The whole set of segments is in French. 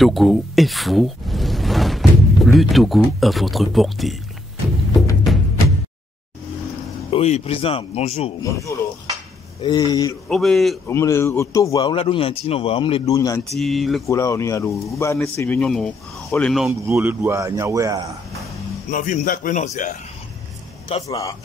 Togo Info, le Togo à votre portée. Oui, président, bonjour. Bonjour, Laure. Et obe omle otovoa wla ɖo nyanti omle nyanti le ko la wɔnu ya ɖo woba ne se sia kafla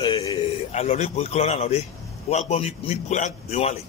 ko wa mi mi kura gbe wa le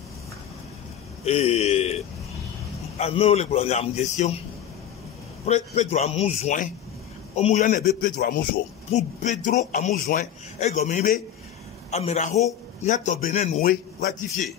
gblɔ nyam dzesiwo après pedro amu zɔn ɔmu yɔnɛ bɛ pedro amu zɔ pu pedro amu zɔn egɔmi bɛ amiraho yàtɔ bɛnɛ nuwe ratifie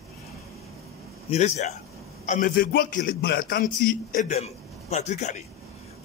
nyiresia amevegoa kele gblẽ atanti edem patrick ari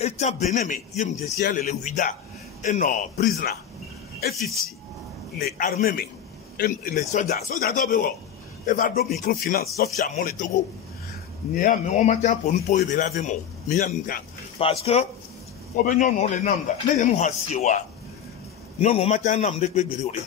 etsa bɛnɛ me ye mudzesia le le wida enɔ prisoner. Efisi le armée me le sɔdza sɔdza dɔ bɛ wɔ va do microfinance sɔfia mɔ le togo. Nyia mi wọn ma tẹ apọ nupo ebe la fi mọ mi yà nìkan parce que wọn bẹ nyɔnuwo le nam da ne yẹ mu ha sie wa. Nyɔnuwo ma tẹ nam de kpe gbede o de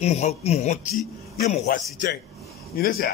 muhɔti ye muhɔasi kyɛn nyine sɛ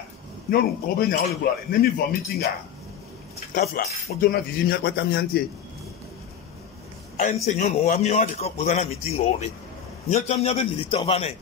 nyɔnu kɔ bɛ nya ɔle gblɔ le. Ne mi vɔ mitinga kafla o donna vivi mia kpata mia ŋutie ayi ne sɛ nyɔnu wa miawa de kɔ kpe va na mitinga o le nyɔtsa mia bɛ militant va nɛ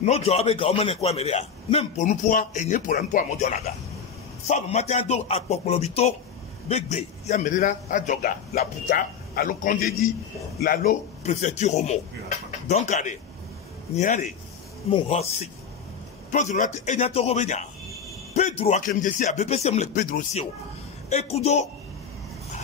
n'o jɔ abe gawo mɛnɛ kɔ ameri a. Ne mponu poa enye ƒo ɖe ŋpɔ amɔ jɔ na ga fab mate do akpɔkplɔbitɔ be gbe ya ameri la adzɔ ga la puta alo kɔndedzi lalo préfecture homo donc ade nyia de mo hɔ si pedro la te enya tɔgɔ bɛ nya pedro akem desi a bɛbɛ sɛm le pedro si o ekudo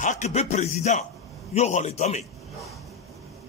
hake be président yɔ xɔ le dɔme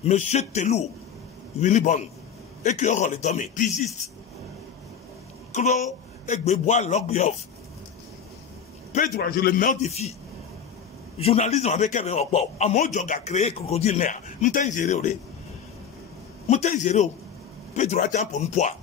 monsieur telu wilibɔn eke yɔ xɔ le dɔme pigiste klo egbeboa lɔgbeɔf pedro je le mets au défi. Journalisme kɛ bɛ wɔ kpɔ amewo jɔ ga créer crocodile nɛ a n tɛ n géré o de n tɛ n géré o pedro ati apɔ nupoa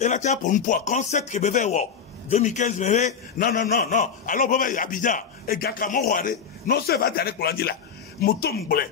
ele ati apɔ nupoa concept fɛ wɔ 2015 mɛ bɛ non non non non. Alors bɛ bɛ abidjan aɖe n'osɛ va da ɖe kplɔ dzi la moto mu gblɛ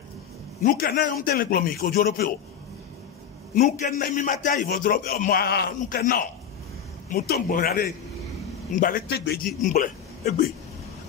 nuke ne ŋutɛ le kplɔ mi ko dzo ɖoƒe o nuke ne mi ma te ayi vɔ dɔrɔn mɔa nuke na o moto mu gblɔ ɖe ŋgbalẽ te gbe dzi ŋgblɛ egbe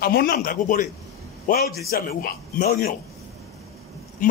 amewo nam ga gbogbo ɖe wɔyɔ dze sia mewu ma mɛwo nye o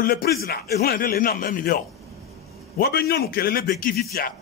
le prisoner ehun ɖe le nam mɛ million wɔbɛ nyɔnu kele le beki fifia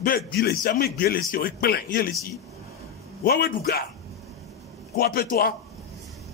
be gbi le si ame gbi le si o ekplɛ ye le si wɔwɛ duga ko apɛtɔa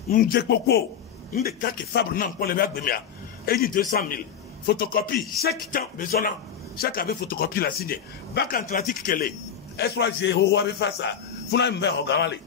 ŋdze kpokpo. Ŋdeka ke fabre na nkpɔ le be agbemia eyi deux cent mille photocopie chaque temps bezɔna chaque abe photocopie la si nye vacant tratique kele esra zie xoxo abe fa sa funa mi bɛ xɔ gama le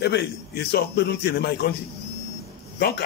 ebe yesɔ kpeɖu ŋuti ne ma yi kɔnti donc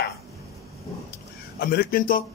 amɛrikpɛntɔ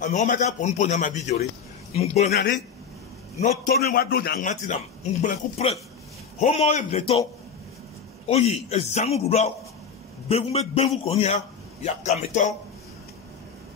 amewo ma taa pɔnu pɔ nyama bi dzo de ŋgblɔ nya de n'ɔtɔ ne wa do nya ŋmati nam. Ŋgblɔ ku press homɔ ebletɔ oyi ezanu ɖuɖɔ gbevu be gbevu kɔ nya yakametɔ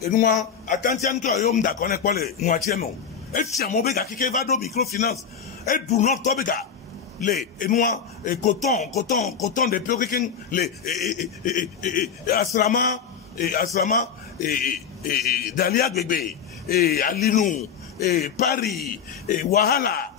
enua atantia ŋutɔ yɔ mu da kɔ ne kpɔ le ŋuatia me o efia mo be gakeke va do microfinance edu nɔtɔ be ga le enua coton coton coton de pewo keke le asrama asrama dali agbègbè alinu paris wahala.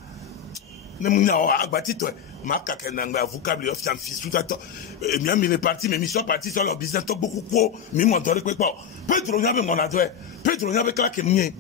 Ne mu nya ọ agbatitɔ ma kake nangba vocable of san fi sutatɔ mia mi le parti mais mi parti sɔ lɔ business tɔ gbogbo mi dɔ de kpe kpɔ pedro nya be ŋɔna dɔɛ pedro nya be kala kemi ye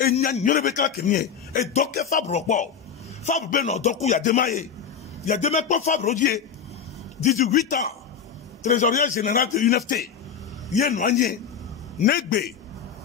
enya nyɔne be kala kemi ye edɔ kɛ fabro kpɔ fabro be nɔ dɔ ku yadema ye yadema kpɔ fabro dzi ye dix huit ans trésorier général de unft ye nɔ anyi negbe.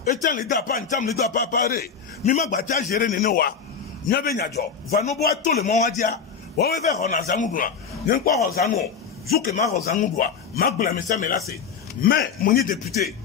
Etsɛn le da pa ntsam le da pa pa de mi ma gbata gere nene wa. Mia be nyadzɔ vanobo ato le mɔ wa dzia wɔn bɛ fɛ xɔ na zanu dua nye kpɔ xɔ zanu o zuke ma xɔ zanu dua ma gblẽ mi sɛ mi la se mɛ mo ni député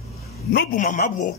n'o bu ma ma bo.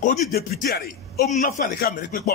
Ko ni député yɛrɛ o mu nafa de ka mɛri kpe kpɔ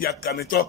yakametɔ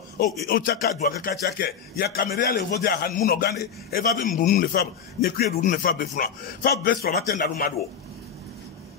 o tsaka dua kaka tsakɛ yakame ɖe ya le vɔde ahanu munɔ gã ɖe eva be nuɖunu le fa nyekui ɖunu le fa be funa fa be srɔ̃ ma te na ɖo ma ɖo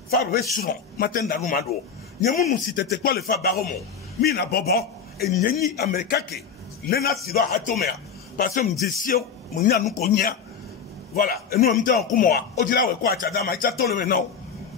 fa be srɔ̃ ma do nye mu nu si tete kpɔ le fa mo mi na lena si do ahatomea parce que mdzesiwo mo nya nu voilà. Enu mi tɛ wɔn kumɔ wa o ti la wɛ ko atsa dama etsa to le me na o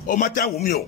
o ma o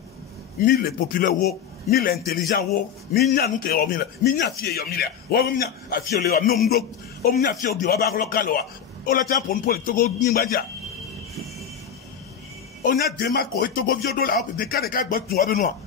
le wo mi le intelligent wo mi nya nu ke wɔ mi mi nya fie yɔ mi le wa mi nya afi o le wa mi o mu do o mu nya fie di ka le wa. O la tia pɔnpɔn le togo nyigba dza o nya dema ko e togo vi o do la o gbɔ tu wa be nua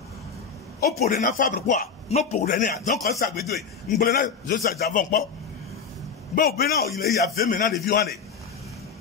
o ƒo ɖe na fabrique wa n'o ƒo ɖe ne ya. Donc ɔsa agbedo ye ŋgble na zosa javɔn kpɔ bɛ o bena o yi le yave me na ɖevi wa de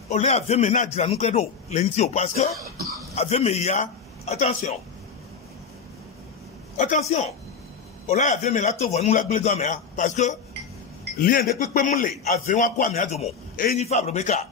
o le ave na parce que ave me ya attention attention. O le ave me la to vɔ nu la gble do amea parce que lien de kpekpe mu le ave wa ko amea domo eye nyi fabrique be ka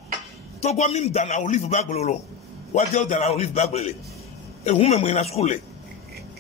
togbɔ mi dana olive ba gble lo wa de o dana olive ba gble le. Ehu me mo yina school le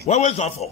wẹ́wẹ́ zɔn afɔ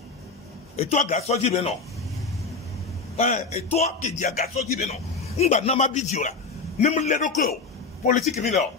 ètò agasɔdzi bɛ nɔ ɛ ètò akedzi agasɔdzi bɛ nɔ ŋgbà nama bi dzi o la ne mu lé ɖokui o politiki mi lɛ o.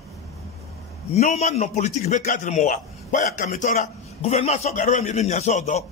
Ne wo ma nɔ politiki bɛ kadiri mɔ wa waya kamitɔ la gouvernement sɔ gaɖɔ mi ebe mia sɔ dɔ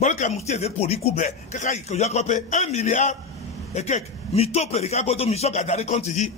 bolika mutu eve poli kube kaka koyaka mpe un milliard ekeke mitopere kaka koto miso gadari compte di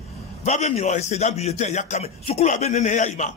va be mi excédent budgétaire ya kame. Sukulu abe nene ya ima.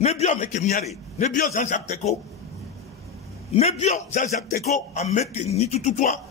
Ne bio ameke mia re ne bio jean-jacques teko ne bio jean-jacques teko ameke ni tututua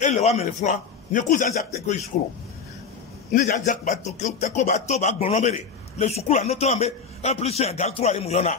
elewa amere fura ne ku jean-jacques teko i sukulu ne jean-jacques ba teko ba to ba gbɔnɔ bere le sukulu anotɔ ambe un plus un égal trois ye mun yɔna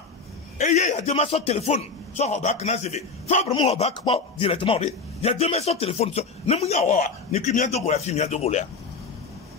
eye yadema sɔ téléphone. Sɔ xɔ bac na seve fabre mu xɔ bac kpɔ directement de yadema sɔ téléphone sɔ ne mu nya wɔ wa ne kui mia dogo la fi mia dogo la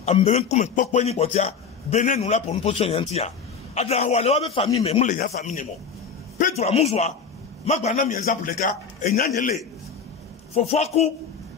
ame be kume kpɔkpɔ nyi kpɔtia bene nu la ponu position yɛn ti ya adrahawale wa be famille me mu le nya famille mo. Pedro amuzua magba na mi exemple ɖeka enya nye le. Fofoa ku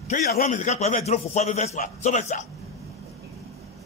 ke yahoa me ɖeka kɔ eve dro fofoa be vespa sɔbɛ sa.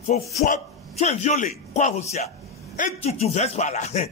Fofoa tso evio le kɔ ahosia etutu vespa la eta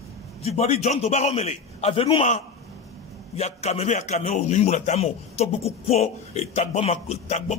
body jondo ba homo le ave nu ma ya kamebe ya kameo ni mura tamo to buku ko e tagbo ma tagbo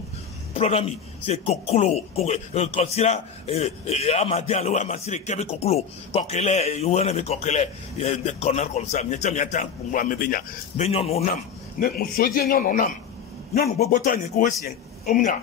prodami c'est kokolo konsira amade alo amasire kebe kokolo kokele yowena be des connards comme ça miata miata ngwa me benya be nyɔnu ne musoji nyɔnu nam nyɔnu gbogbo tɔ nye ko wesie omunya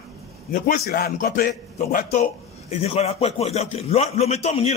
nye ko wesie la nukɔpe tɔgba tɔ enyikɔla kpɔ ɛkɔ ɛdá ke lome tɔ mu nyi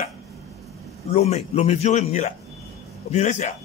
obi ne sia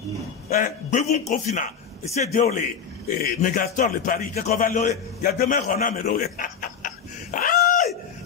ɛ gbɛvu kofi na ese de o le Paris kɛkɔ va le yademe xɔ na me ɖo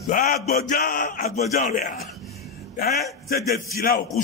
agbɔdza agbɔdza o le hein c'est des au coup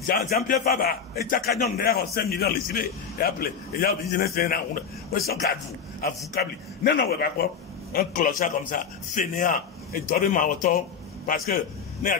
Jean-Pierre Faba etsaka nyɔnu ɖe xɔ cinq millions le si be eyaple eya business ne na ŋu ɖe wosɔ gadu avukabli nenɔ wɛ ba kpɔ un clochard comme ça fainéant wɔtɔ parce que ne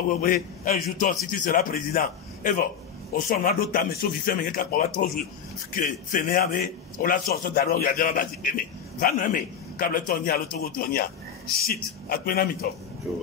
gbegbe un jour tɔ si tu seras président evɔ osɔ nua ɖo tame sofi fɛn mi keka kpɔ wa trɔ zu ke fainéant be wola sɔsɔ da ɖo yadema va si pe me va nɔ eme kabletɔ nya alo togotɔ nya shit akpe na mi tɔ.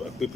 Akpe.